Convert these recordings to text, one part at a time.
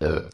Ugh.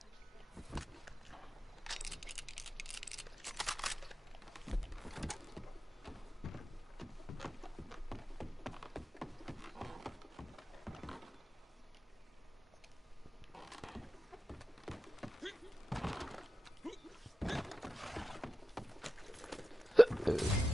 Ugh.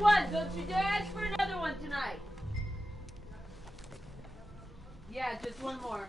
one. Don't you dare ask for another one tonight. Yeah, just one more.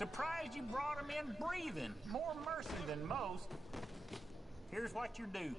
Surprised you brought him in breathing. More mercy than most. Here's what you do.